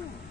Ooh.